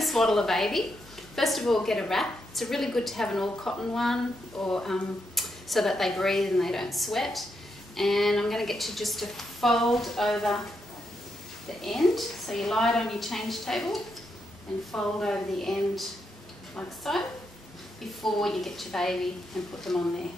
to swaddle a baby, first of all get a wrap. It's really good to have an all cotton one or um, so that they breathe and they don't sweat. And I'm going to get you just to fold over the end. So you lie it on your change table and fold over the end like so before you get your baby and put them on there.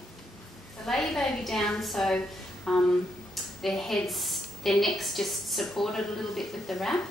So lay your baby down so um, their heads, their necks just supported a little bit with the wrap.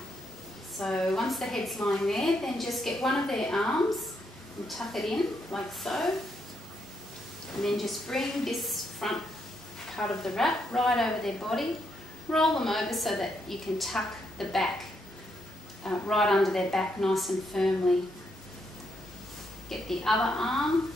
So once the head's lying there, then just get one of their arms and tuck it in like so. And then just bring this front part of the wrap right over their body. Roll them over so that you can tuck the back uh, right under their back nice and firmly. Get the other arm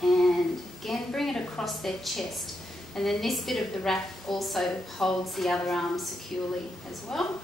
and again bring it across their chest. And then this bit of the wrap also holds the other arm securely as well.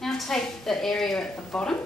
Now take the area at the bottom,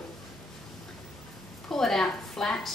pull it out flat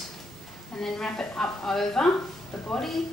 and then wrap it up over the body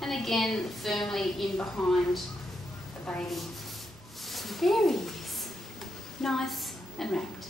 and again firmly in behind the baby. There he is, nice and wrapped.